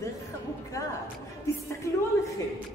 דרך ארוכה. תסתכלו עליכם.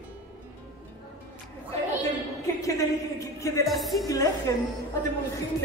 כדי, להשיג לחם, אתם הולכים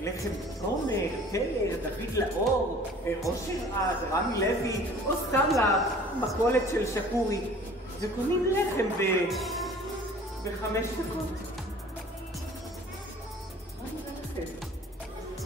ללחם עומר, טלר, דוד לאור, אה, אושר עד, רמי לוי, או סתם למכולת של שקורי, וקונים לחם ב... בחמש דקות.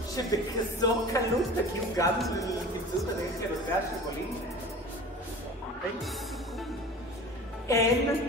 שבכזו קלות תגיעו גם לתמצות הדרך אלוקי השבולים? אין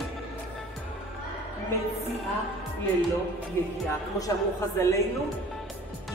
מציאה ללא ידיעה. כמו שאמרו חז"לינו,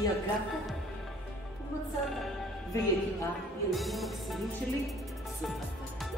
יגעת ומצאת. וידיעה, ילדים מקסימים שלי, זו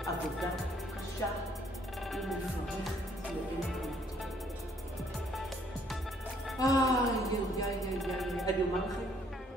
עבודה קשה ומפרכת לאין קלות. איי, איי, איי, איי, אני אומר לכם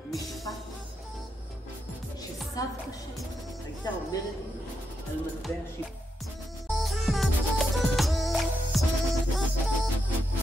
משפט שסבתא שלי הייתה אומרת על מטבע שלי.